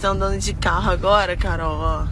tá andando de carro agora, Carol, ó.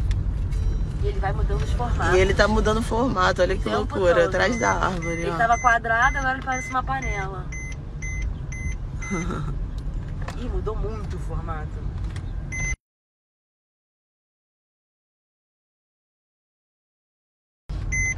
E ele vai mudando os formatos. E ele tá mudando o formato, olha que loucura, todo. atrás da árvore, Ele ó. tava quadrado, agora ele parece uma panela. Ih, mudou muito o formato.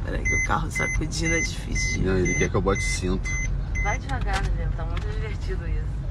Peraí que o carro sacudindo é difícil. de Não, ele quer que eu bote cinto. Vai devagar, né, Tá muito divertido isso.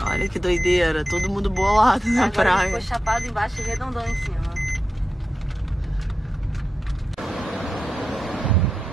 Olha que doideira, todo mundo bolado na agora praia. ficou chapado embaixo e redondão em cima.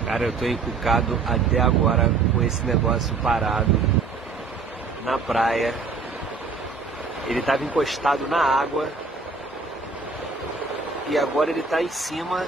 Cara, eu tô encucado até agora com esse negócio parado na praia. Ele tava encostado na água e agora ele tá em cima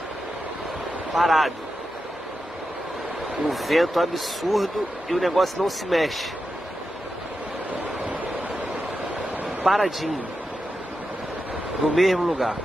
parado. Um vento absurdo e o negócio não se mexe. Paradinho. No mesmo lugar.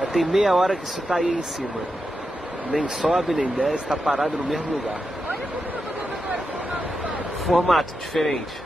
Já tem meia hora que isso tá aí em cima. Nem sobe, nem desce, tá parado no mesmo lugar. Olha como eu tô agora o formato. Formato diferente.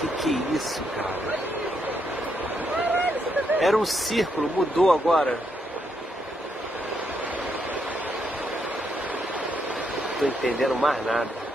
Que que é isso, cara? Era um círculo, mudou agora. Não tô entendendo mais nada.